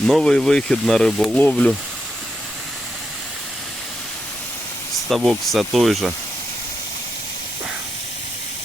Новий вихід на риболовлю. Ставок все той же.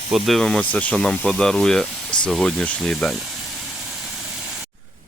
Подивимося, що нам подарує сьогоднішній день.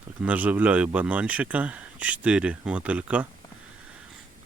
Так, наживляю бананчика, 4 мотилька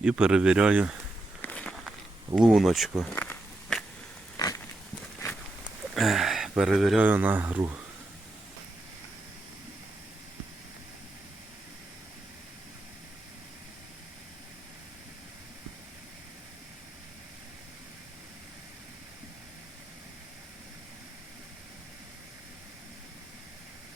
і перевіряю луночку. Перевіряю на гру.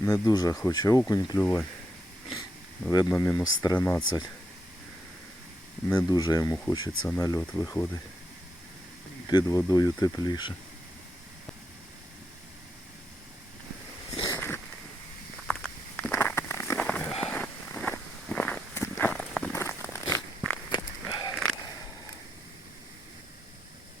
Не дуже хоче окунь клювати. Видно мінус 13. Не дуже йому хочеться на льот виходить. Під водою тепліше.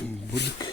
Бульк.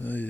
I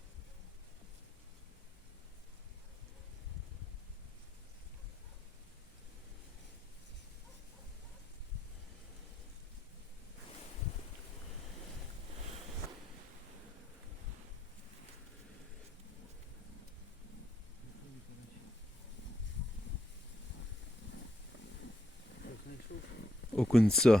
Окунця.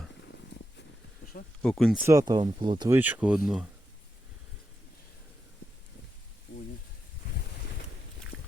Окунця та вон плотвичку одну.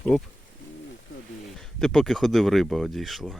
Оп. ну. Ти поки ходив, риба одійшла.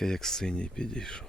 Таке як синій підійшов.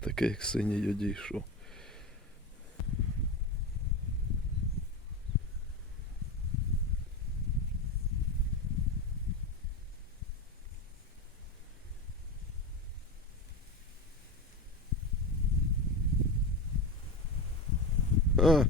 Таке як синій одійшов. А,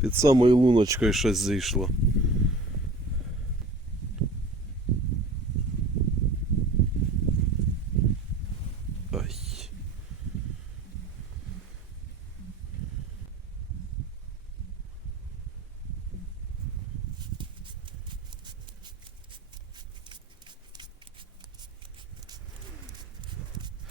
під самою луночкою щось зійшло.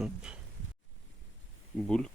Оп. Бульк.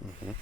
Ага.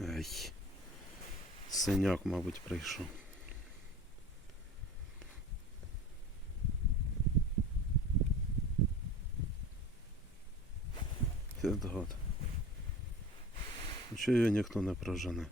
Ай. Синяк, мабуть, прийшов. Ти гад. Чого його ніхто не прожене?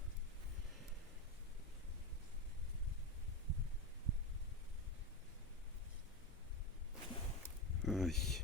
Ай.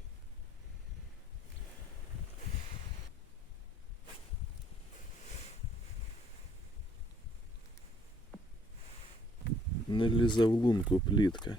Не лізе в лунку плітка.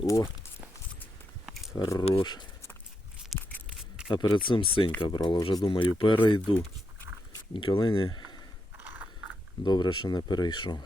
О! Хорош. А перед цим синька брала, вже думаю, перейду. Коли Добре, що не перейшов.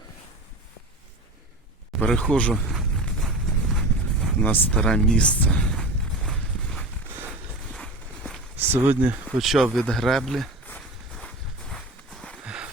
Перехожу на старе місце. Сьогодні почав від греблі.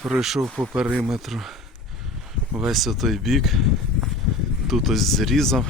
Пройшов по периметру весь отой бік. Тут ось зрізав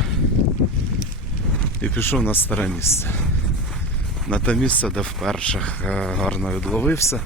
і пішов на старе місце. На те місце, де вперше е, гарно відловився.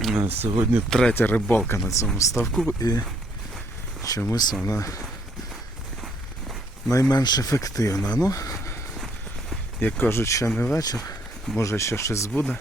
Е, Сьогодні третя рибалка на цьому ставку і чомусь вона найменш ефективна. Ну, як кажуть, ще не вечір, може ще щось буде,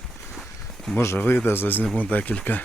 може вийде, зазніму декілька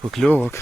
покльовок.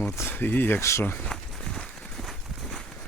От, і якщо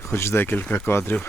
хоч декілька кадрів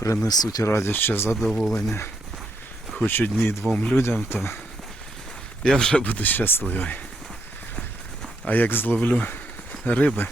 принесуть радіще задоволення хоч одній-двом людям, то я вже буду щасливий. А як зловлю риби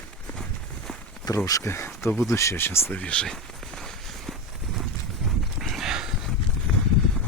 трошки, то буду ще щасливіший.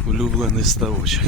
Улюблений ставочок.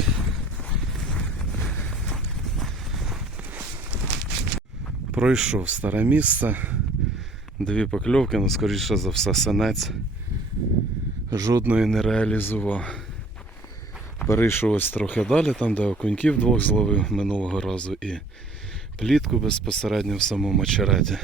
Пройшов старе місце. Дві покльовки, ну скоріше за все синець. Жодної не реалізував. Перейшов ось трохи далі, там де окуньків двох зловив минулого разу і плітку безпосередньо в самому очереті.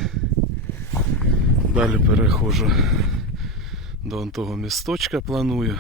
Далі переходжу до того місточка планую,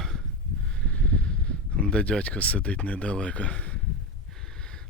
де дядько сидить недалеко.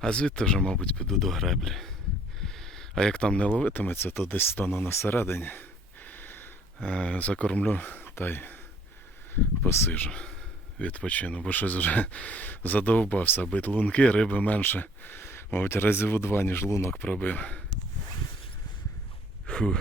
А звідти вже, мабуть, піду до греблі. А як там не ловитиметься, то десь стану на середині. Е, Закормлю та й посижу. Відпочину, бо щось вже задовбався бити лунки, риби менше. Мабуть, разів у два, ніж лунок пробив. Фух.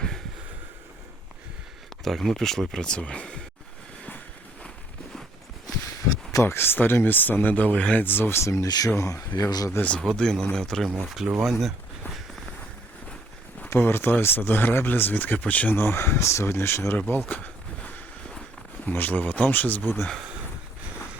Так, ну пішли працювати. Так, старі місця не дали геть зовсім нічого. Я вже десь годину не отримав клювання. Повертаюся до греблі, звідки починав сьогоднішню рибалку. Можливо, там щось буде.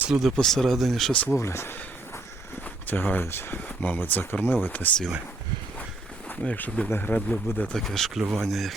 Люди посередині щось ловлять. Тягають, мабуть, закормили та сіли. Ну, якщо біля греблі буде таке ж клювання, як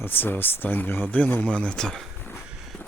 оце останню годину в мене, то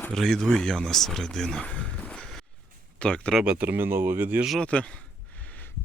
прийду і я на середину. Так, треба терміново від'їжджати,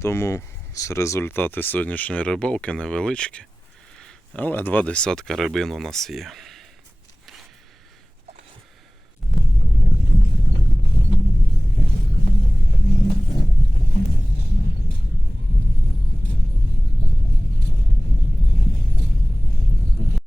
тому результати сьогоднішньої рибалки невеличкі. Але два десятка рибин у нас є.